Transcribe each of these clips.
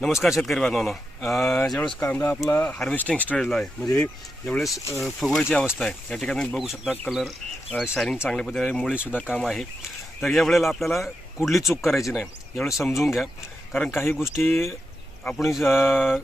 नमस्कार शेतकरी बांधवांनो. ज्यावेळेस कांदा आपला हार्वेस्टिंग स्टेजला आहे म्हणजे ज्यावेळेस फुगवायची अवस्था आहे या ठिकाणी तुम्ही बघू शकता कलर शायनिंग चांगल्या पद्धतीने मुळीसुद्धा काम आहे. तर यावेळेला आपल्याला कुठली चूक करायची नाही यावेळेस समजून घ्या. कारण काही गोष्टी आपण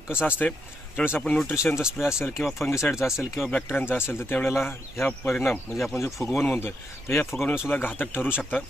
कसं असते ज्यावेळेस आपण न्यूट्रिशनचा स्प्रे असेल किंवा फंगिसाईडचा असेल किंवा बॅक्टेरियांचा असेल तर त्यावेळेला ह्या परिणाम म्हणजे आपण जे फुगवण म्हणतोय तर या फुगवणीसुद्धा घातक ठरू शकतात.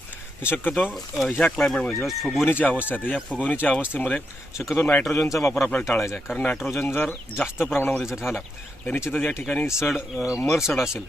तर शक्यतो ह्या क्लायमेटमध्ये ज्यावेळेस फुगवणीची अवस्था आहे तर या फुगवणीच्या अवस्थेमध्ये शक्यतो नायट्रोजनचा वापर आपल्याला टाळायचा आहे. कारण नायट्रोजन जर जास्त प्रमाणामध्ये जर झाला तर निश्चितच या ठिकाणी सड मरसड मर सड असेल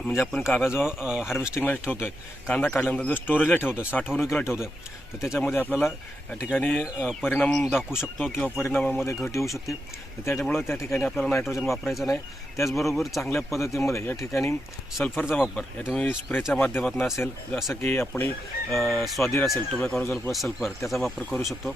म्हणजे आपण कांदा जो हार्वेस्टिंगला ठेवतोय कांदा काढल्यानंतर जो स्टोरेजला ठेवतोय साठवणुकीला ठेवतोय तर त्याच्यामध्ये आपल्याला या ठिकाणी परिणाम दाखवू शकतो किंवा परिणामामध्ये घट येऊ शकते. तर त्याच्यामुळं त्या ठिकाणी आपल्याला नायट्रोजन वापरायचं नाही. त्याचबरोबर चांगल्या पद्धतीमध्ये या ठिकाणी सल्फरचा वापर या तुम्ही स्प्रेच्या माध्यमातून असेल जसं की आपण अ, स्वाधीन असेल टोबॅकॉनोझोल प्लस सल्फर त्याचा वापर करू शकतो.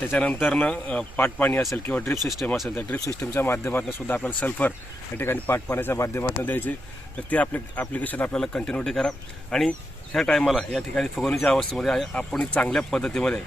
त्याच्यानंतरनं पाटपाणी असेल किंवा ड्रिप सिस्टम असेल त्या ड्रिप सिस्टमच्या माध्यमातून सुद्धा आपल्याला सल्फर या ठिकाणी पाटपाण्याच्या माध्यमातून द्यायचे. तर त्या आपले ॲप्लिकेशन आपल्याला कंटिन्युटी करा. आणि ह्या टायमाला या ठिकाणी फुगवणीच्या अवस्थेमध्ये आपण चांगल्या पद्धतीमध्ये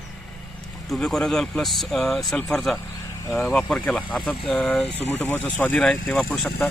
टुबेकॉनोझॉल प्लस सल्फरचा वापर केला. अर्थात सुमिटोमोचं स्वाधीन आहे ते वापरू शकता.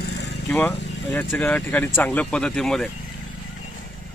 किंवा याच्या ठिकाणी चांगल्या पद्धतीमध्ये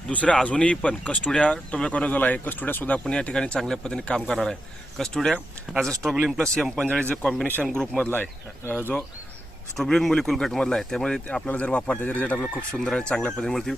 दुसऱ्या अजूनही पण कस्टुड्या टोबॅकॉनोझोल आहे. कस्टडियासुद्धा आपण या ठिकाणी चांगल्या पद्धतीने काम करणार आहे. कस्टुड्या ॲज अ स्ट्रोबिलिन प्लस एम पंजाळी जे कॉम्बिनेशन ग्रुपमधला आहे जो स्ट्रोबिलिन मोलिक्युल गटमधला आहे. त्यामध्ये ते आपल्याला जर वापरता त्याचे रिझल्ट आपल्याला खूप सुंदर आणि चांगल्या पद्धतीने मिळतील.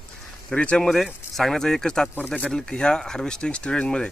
तर याच्यामध्ये सांगण्याचं एकच तात्पर्य करेल की ह्या हार्वेस्टिंग स्टेजमध्ये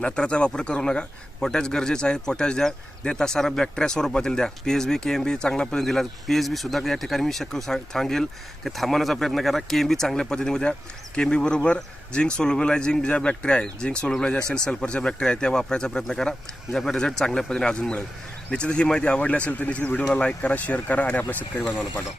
नत्राचा वापर करू नका. पोटॅश गरजेचं आहे. पोटॅश द्या. देत असणारा बॅक्टेरिया स्वरूपातील द्या. P H B K M B चांगल्या पद्धतीने दिला. पी एच बी सुद्धा या ठिकाणी मी शक्य सांगेल की थांबवण्याचा प्रयत्न करा. के एम बी चांगल्या पद्धतीने द्या. के एम बी बरोबर झिंक सोलोबिलायझिंग ज्या बॅक्टेरिया आहे जिंक सोलोबिलायझ असेल सल्फरच्या बॅक्टेरिया आहे त्या वापरायचा प्रयत्न करा. म्हणजे आपला रिझल्ट चांगल्या पद्धतीने अजून मिळेल. निश्चित ही माहिती आवडली असेल तर निश्चित व्हिडिओला लाईक करा शेअर करा आणि आपल्या शेतकरी बांधवाला पाठवा.